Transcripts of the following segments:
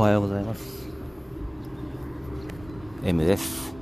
おはようございます。M です。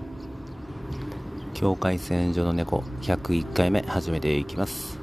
境界線上の猫。101回目始めていきます。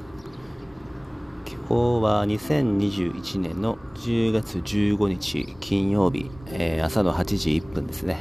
今日は2021年の10月15日金曜日、えー、朝の8時1分ですね、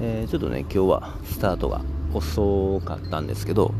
えー、ちょっとね今日はスタートが遅かったんですけど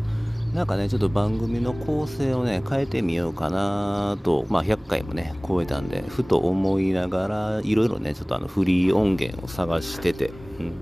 なんかね、ちょっと番組の構成をね、変えてみようかなと、まあ100回もね、超えたんで、ふと思いながら、いろいろね、ちょっとあのフリー音源を探してて、うん。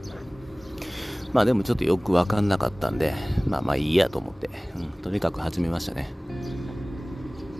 まあでもちょっとよくわかんなかったんで、まあまあいいやと思って、うん、とにかく始めましたね。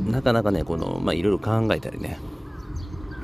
なかなかね、この、まあいろいろ考えたりね、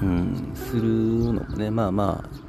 うん、するのもね、まあまあ、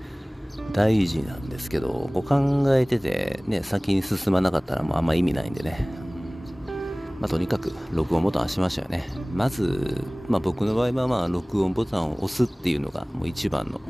大事なんですけど、こう考えてて、ね、先に進まなかったらもうあんま意味ないんでね、まあ、とにかく録音ボタン押しましたよね。まず、まあ、僕の場合はまあ録音ボタンを押すっていうのがもう一番の、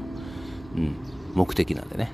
うん、目的なんでね。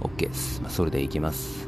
OK です。まあ、それでいきます。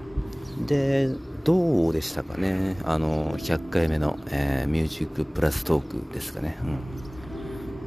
で、どうでしたかね。あの、100回目の、えー、ミュージックプラストークですかね。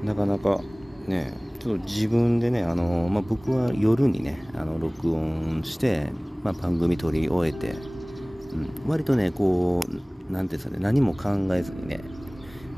うん。なかなかね、ちょっと自分でね、あのまあ、僕は夜にね、あの録音して、まあ、番組撮り終えて、うん、割とね、こう、何ていうんですかね、何も考えずにね、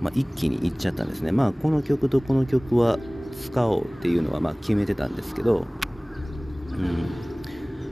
まあ、一気にいっちゃったんですね。まあ、この曲とこの曲は使おうっていうのはま決めてたんですけど、うん。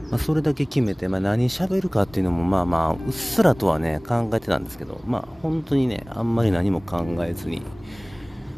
まあ、それだけ決めて、まあ、何喋るかっていうのもまあまあうっすらとはね考えてたんですけど、まあ、本当にねあんまり何も考えずに、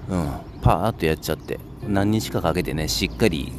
うん、パーッとやっちゃって何日かかけてねしっかり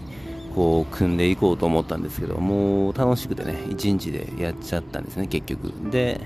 こう組んでいこうと思ったんですけどもう楽しくてね1日でやっちゃったんですね結局。で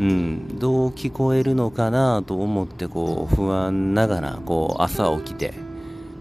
うん、どう聞こえるのかなと思ってこう不安ながらこう朝起きて、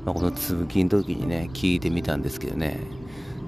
まあ、この通勤の時にね聞いてみたんですけどね、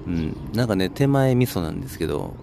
うん、なんかね手前味噌なんですけど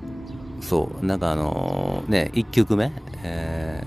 そう。なんかあのー、ね1曲目、え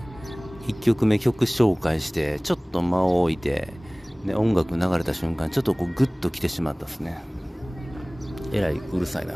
ー、1曲目曲紹介してちょっと間を置いて、ね、音楽流れた瞬間ちょっとこうグッと来てしまったっすね。えらいうるさいな。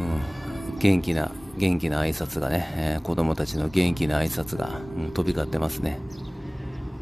うん。元気な。元気な挨拶がね、えー、子供たちの元気な挨拶が、うん、飛び交ってますね。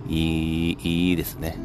いい、いいですね。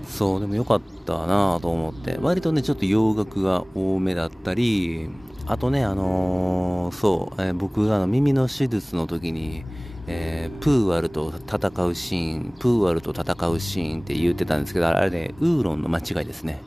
うん、そう、でもよかったなと思って、割とね、ちょっと洋楽が多めだったり、あとね、あのー、そう、えー、僕があの耳の手術の時に、えー、プーアルと戦うシーン、プーアルと戦うシーンって言ってたんですけど、あれね、ウーロンの間違いですね。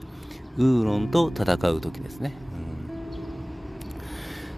ウーロンと戦う時ですね。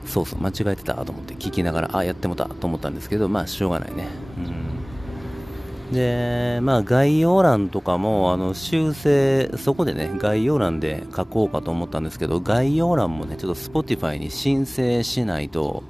そうそう、間違えてたと思って聞きながら、あ、やってもたと思ったんですけど、まあ、しょうがないね。うん。で、まあ、概要欄とかも、あの、修正、そこでね、概要欄で書こうかと思ったんですけど、概要欄もね、ちょっと Spotify に申請しないと、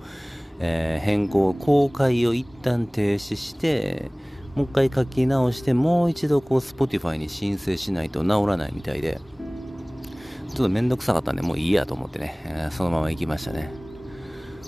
えー、変更、公開を一旦停止して、もう一回書き直して、もう一度こう Spotify に申請しないと治らないみたいで、ちょっとめんどくさかったんで、もういいやと思ってね、そのまま行きましたね。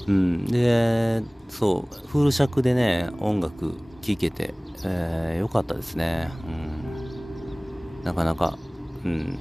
うん、で、そう、フル尺でね、音楽聴けて、えー、よかったですね。うん、なかなか、うん、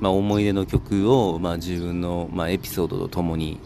まあ、思い出の曲を、まあ、自分の、まあ、エピソードとともに、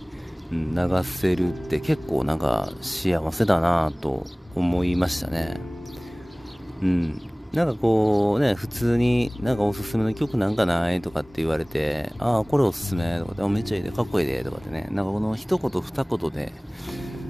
うん、流せるって結構なんか幸せだなと思いましたね。うん。なんかこうね、普通になんかおすすめの曲なんかないとかって言われて、ああ、これおすすめとかって、めっちゃいいで、かっこいいでとかってね、なんかこの一言二言で、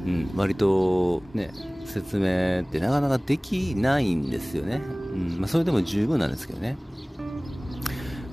うん、割とね、説明ってなかなかできないんですよね。うん、まあそれでも十分なんですけどね。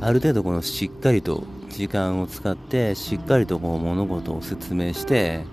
ある程度このしっかりと時間を使って、しっかりとこう物事を説明して、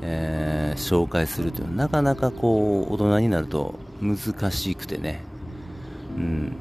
えー、紹介するというのはなかなかこう大人になると難しくてね。うん。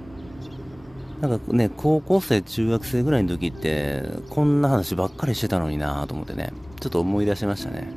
なんかね、高校生、中学生ぐらいの時って、こんな話ばっかりしてたのになと思ってね、ちょっと思い出しましたね。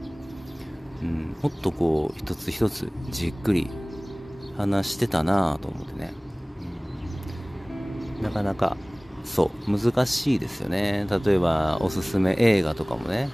うん、もっとこう、一つ一つじっくり話してたなと思ってね。うん、なかなか、そう、難しいですよね。例えば、おすすめ映画とかもね、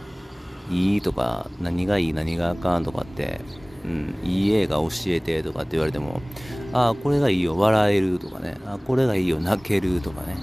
いいとか、何がいい、何があかんとかって、うん、いい映画教えてとかって言われても、ああ、これがいいよ、笑えるとかね、あこれがいいよ、泣けるとかね、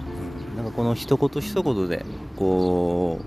なんかこの一言一言で、こ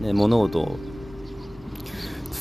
う、ね、物事を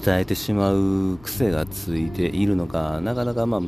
伝えてしまう癖がついているのか、なかなかまあ、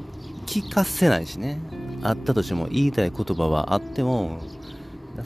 聞かせないしね、あったとしても言いたい言葉はあっても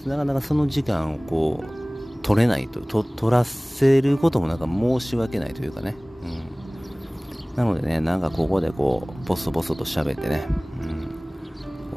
なかなかその時間をこう取れないとと取らせることもなんか申し訳ないというかね、うん、なのでねなんかここでこうボソボソと喋ってね、うん、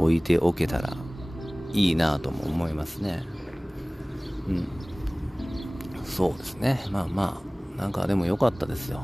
置いておけたらいいなとも思いますね。うん。そうですね。まあまあなんかでも良かったですよ、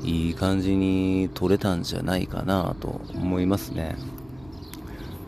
うん、いい感じに撮れたんじゃないかなと思いますね。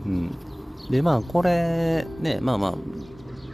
うん。でまあこれねまあまあ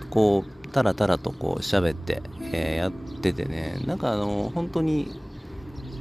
こうタラタラとこう喋って、えー、やっててねなんかあの本当に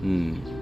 うん。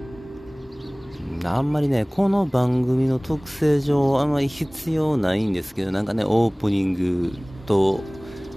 あんまりねこの番組の特性上あんまり必要ないんですけどなんかねオープニングと、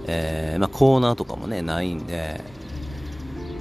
えー、まあ、コーナーとかもねないんで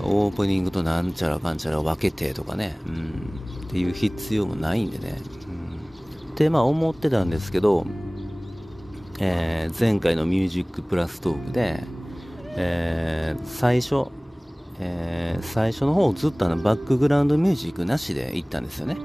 オープニングとなんちゃらかんちゃら分けてとかね、うん、っていう必要もないんでね、うん、ってまあ思ってたんですけどえー、前回の「ミュージックプラストークで」えー、最初、えー、最初の方ずっとあのバックグラウンドミュージックなしで行ったんですよね、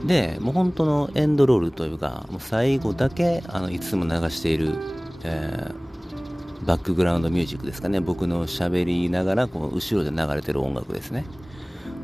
うん、でもう本当のエンドロールというかもう最後だけあのいつも流している、えー、バックグラウンドミュージックですかね。僕の喋りながらこう後ろで流れてる音楽ですね。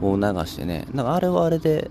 を流してねなんかあれはあれで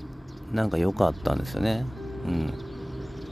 なんか良かったんですよね。うん。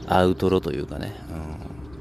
アウトロというかね、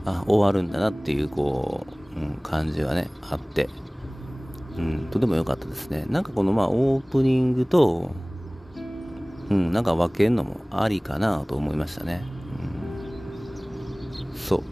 うん、あ終わるんだなっていうこう、うん、感じがねあって、うん、とても良かったですね。なんかこのまあオープニングと、うん、なんか分けるのもありかなと思いましたね、うん、そ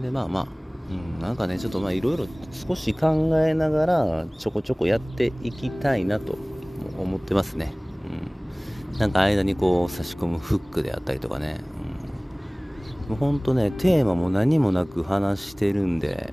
う。でまあまあうん、なんかね、ちょっとまあいろいろ少し考えながらちょこちょこやっていきたいなと思ってますね。うん。なんか間にこう差し込むフックであったりとかね、もうほんとね、テーマも何もなく話してるんで、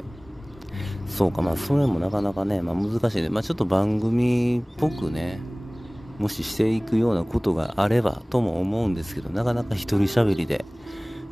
そうか、まあ、それもなかなかね、まあ、難しいね。まあ、ちょっと番組っぽくね、もししていくようなことがあればとも思うんですけど、なかなか一人喋りで、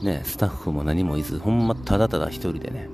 ね、スタッフも何もいず、ほんまただただ一人でね、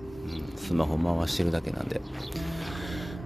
うん、スマホ回してるだけなんで、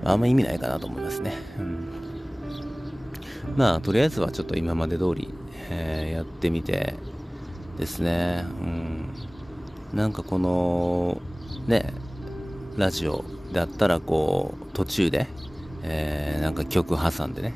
あんま意味ないかなと思いますね。うん、まあ、とりあえずはちょっと今まで通り、えー、やってみて、ですね。うん。なんかこの、ね、ラジオだったらこう、途中で、えー、なんか曲挟んでね、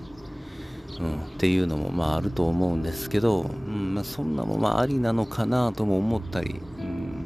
うん、っていうのもまああると思うんですけど、うん。まあ、そんなもまあありなのかなとも思ったり、うん、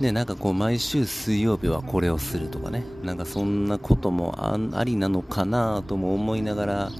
ね、なんかこう毎週水曜日はこれをするとかね、なんかそんなこともありなのかなとも思いながら、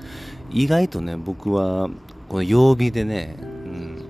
意外とね、僕はこの曜日でね、うん。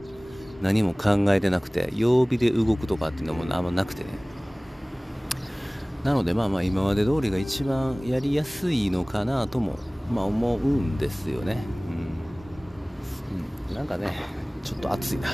何も考えてなくて曜日で動くとかっていうのもあんまなくてね。なのでまあまあ今まで通りが一番やりやすいのかなともまあ思うんですよね。うん、うん、なんかねちょっと暑いな。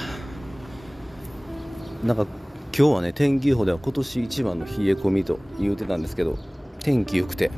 なんか今日はね天気予報では今年一番の冷え込みと言うてたんですけど天気良くて。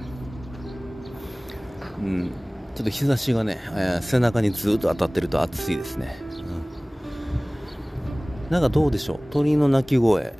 うん。ちょっと日差しがね、えー、背中にずっと当たってると暑いですね。なんかどうでしょう？鳥の鳴き声。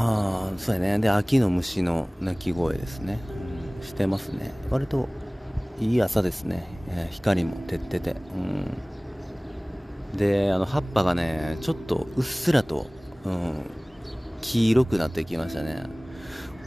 ああそうやね。で秋の虫の鳴き声ですね、うん、してますね。割といい朝ですね、えー、光も照ってて。うん。であの葉っぱがねちょっとうっすらと、うん、黄色くなってきましたね。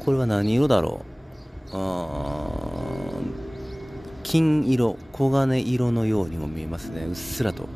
これは何色だろう？あ金色黄金色のようにも見えますね。うっすらと。うん。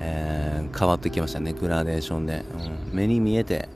えー、変わってきましたねグラデーションで、うん、目に見えて、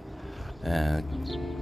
え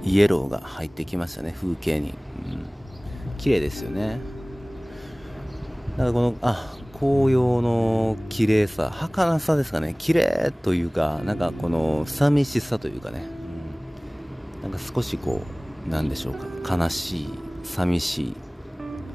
ー、イエローが入ってきましたね風景に、うん、綺麗ですよね。だからこのあ紅葉の綺麗さ儚さですかね。綺麗というかなんかこの寂しさというかね、うん、なんか少しこうなんでしょうか。悲しい寂しい。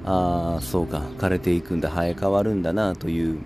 ああそうか。枯れていくんだ。生え変わるんだなという、うん。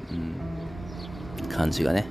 感じがね、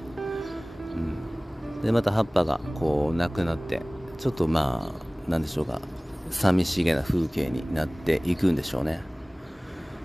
うん、でまた葉っぱがこうなくなってちょっとまあ何でしょうか。寂しげな風景になっていくんでしょうね。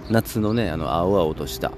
夏のねあの青々とした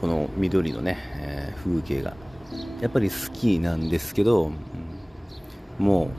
この緑のね、えー、風景がやっぱり好きなんですけど、うん、も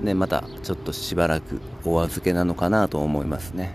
うねまたちょっとしばらくお預けなのかなと思いますね。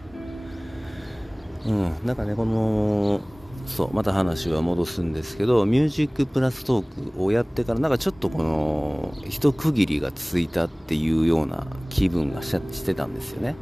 うん。なんかねこのそうまた話は戻すんですけどミュージックプラストークをやってからなんかちょっとこの一区切りがついたっていうような気分がしてたんですよね。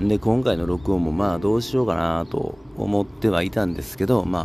で今回の録音もまあどうしようかなと思ってはいたんですけど、まあ、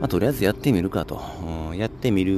まあとりあえずやってみるかと、うん、やってみる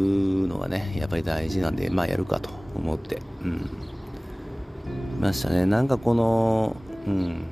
のがねやっぱり大事なんでまあやるかと思ってうん。ましたね。なんかこのうん。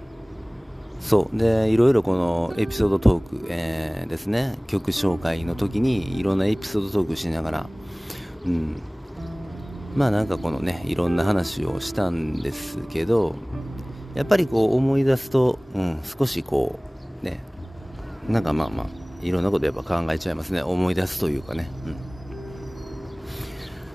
そう。でいろいろこのエピソードトーク、えー、ですね。曲紹介の時にいろんなエピソードトークしながら、うん、まあなんかこのねいろんな話をしたんですけどやっぱりこう思い出すと、うん、少しこうねなんかまあまあいろんなことやっぱ考えちゃいますね。思い出すというかね、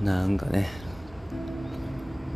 うん、なんかね。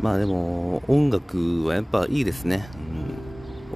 まあでも音楽はやっぱいいですね、うん、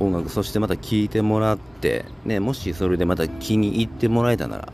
音楽そしてまた聴いてもらってねもしそれでまた気に入ってもらえたなら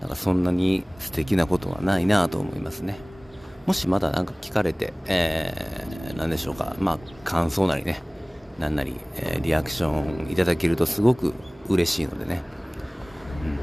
なんかそんなに素敵なことはないなと思いますね。もしまだ何か聞かれて、えー、何でしょうか。まあ感想なりね何なり、えー、リアクションいただけるとすごく嬉しいのでね、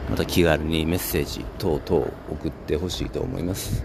うん、また気軽にメッセージ等々送ってほしいと思います。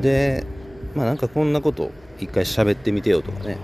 でまあなんかこんなこと一回喋ってみてよとかね。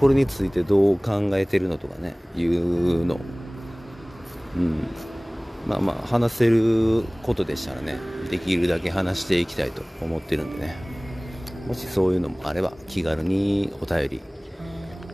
これについてどう考えてるのとかねいうの。うん。まあまあ話せることでしたらねできるだけ話していきたいと思ってるんでね。もしそういうのもあれば気軽にお便り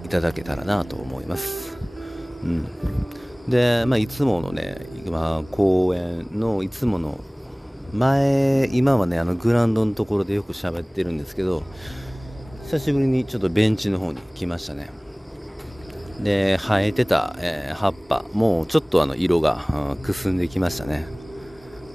いただけたらなと思います。うん。で、まあ、いつものね、まあ、公演のいつもの前今はねあのグラウンドのところでよく喋ってるんですけど久しぶりにちょっとベンチの方に来ましたね。で生えてた、えー、葉っぱもうちょっとあの色が、くすんできましたね、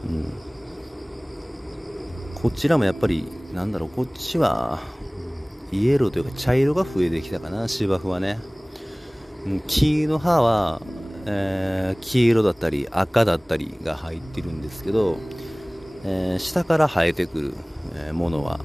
うん、こちらもやっぱりなんだろうこっちはイエローというか茶色が増えてきたかな芝生はね、うん、木の葉は、えー、黄色だったり赤だったりが入ってるんですけど、えー、下から生えてくる、えものは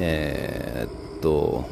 えー、と、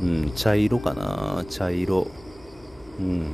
うん、茶色かな茶色。うん。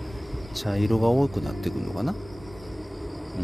茶色が多くなってくるのかなう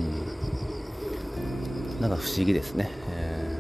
ん。なんか不思議ですね。え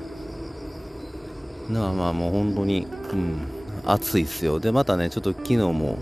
ー、なまあもう本当に、うん、暑いっすよ。で、またね、ちょっと昨日も、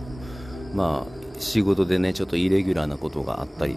まあ、仕事でね、ちょっとイレギュラーなことがあったり、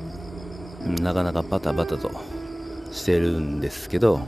うん、なかなかバタバタとしてるんですけど、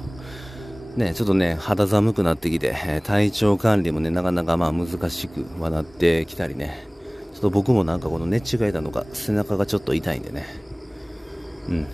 ね、ちょっとね、肌寒くなってきて、体調管理もね、なかなかまあ難しくはなってきたりね、ちょっと僕もなんかこの寝違えたのか、背中がちょっと痛いんでね、うん。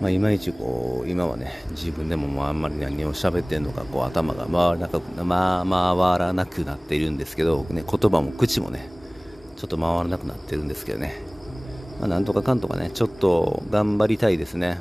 まあ、いまいちこう、今はね、自分でももうあんまり何を喋ってんのか、こう頭が回らなく、まあ、回らなくなっているんですけど、ね、言葉も口もね、ちょっと回らなくなってるんですけどね。まあ、なんとかかんとかね、ちょっと頑張りたいですね。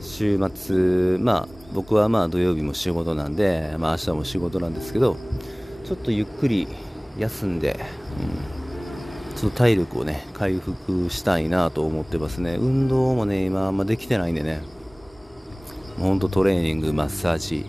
週末、まあ、僕はまあ土曜日も仕事なんで、まあ、明日も仕事なんですけどちょっとゆっくり休んで、うん、ちょっと体力をね回復したいなと思ってますね。運動もね今あんまできてないんでね。ほんとトレーニングマッサージ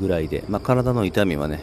ぐらいで、まあ、体の痛みはね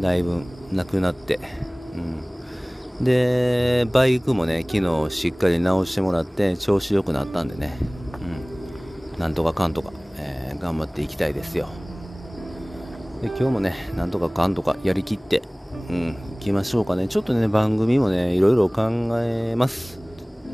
だいぶなくなって、うん、でバイクもね昨日しっかり直してもらって調子良くなったんでね。なんとかかんとか、えー、頑張っていきたいですよで今日もねなんとかかんとかやりきってうん行きましょうかねちょっとね番組もねいろいろ考えます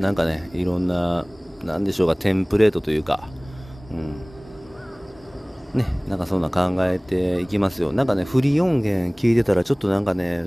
なんかねいろんななんでしょうかテンプレートというかうんね、なんかそんな考えていきますよ。なんかね、フリー音源聞いてたら、ちょっとなんかね、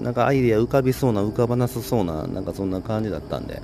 なんかアイデア浮かびそうな、浮かばなさそうな、なんかそんな感じだったんで、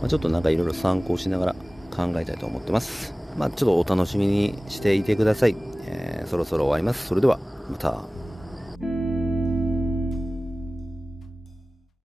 まあ、ちょっとなんかいろいろ参考しながら考えたいと思ってます。まあ、ちょっとお楽しみにしていてください。えー、そろそろ終わります。それでは、また。